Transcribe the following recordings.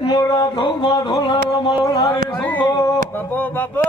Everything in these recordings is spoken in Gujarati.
મોરા ધોમા ધોલા માવલારી સુખો બાપો બાપો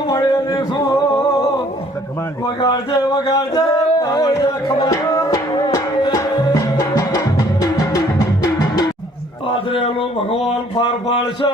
મળેલી સો વગાડજે વગાડજે આદરેલો ભગવાન પાર પાડશે.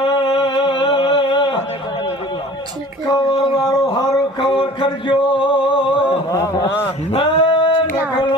કવર વાળો હારો કવર કરજો. નકલ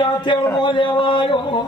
આ તેલમાં લેવાયો.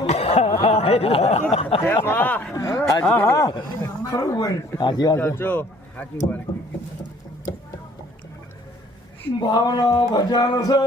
માં છે ભાવનો ભજન છે.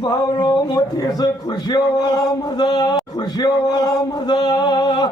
ભાવનો મોટી છે ખુશીઓ વાળા મજા ખુશીઓ વાળા મજા.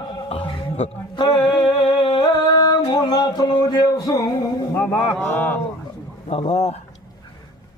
હે નાથનો દેવ છું. બાબા.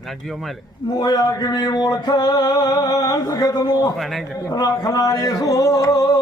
નાગીઓ મારે મોયાગવી ઓળખાણ જગતમાં રાખનારી છું.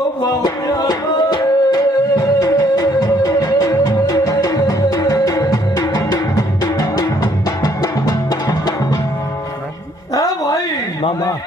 મામા.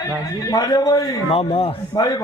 મારે મામા. ભાઈ